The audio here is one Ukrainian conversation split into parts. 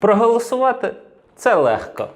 Проголосувати це легко.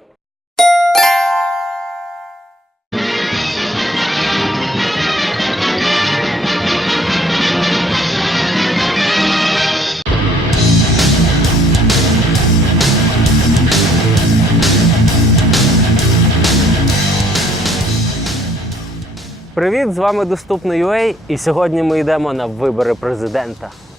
Привіт, з вами Доступно.ua і сьогодні ми йдемо на вибори президента.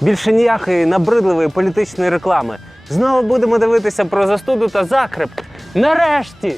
Більше ніякої набридливої політичної реклами. Знову будемо дивитися про застуду та закреп. Нарешті!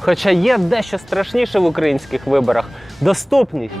Хоча є дещо страшніше в українських виборах доступність.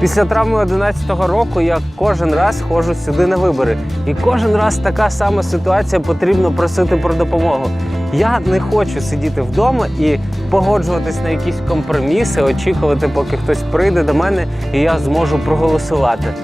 Після травми 11-го року я кожен раз ходжу сюди на вибори. І кожен раз така сама ситуація потрібно просити про допомогу. Я не хочу сидіти вдома і погоджуватись на якісь компроміси, очікувати, поки хтось прийде до мене і я зможу проголосувати.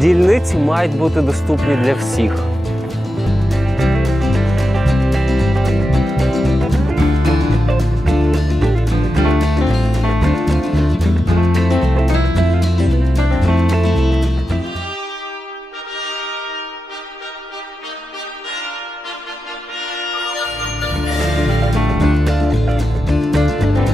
Дільниці мають бути доступні для всіх.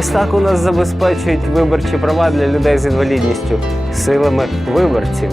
Ось так у нас забезпечують виборчі права для людей з інвалідністю силами виборців.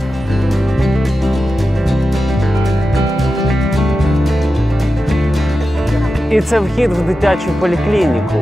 І це вхід в дитячу поліклініку.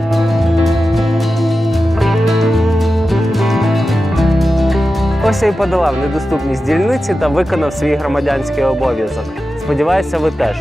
Ось я й подолав недоступність дільниці та виконав свій громадянський обов'язок. Сподіваюся, ви теж.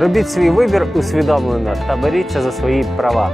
Робіть свій вибір усвідомлено та боріться за свої права.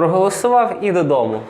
Проголосував і додому.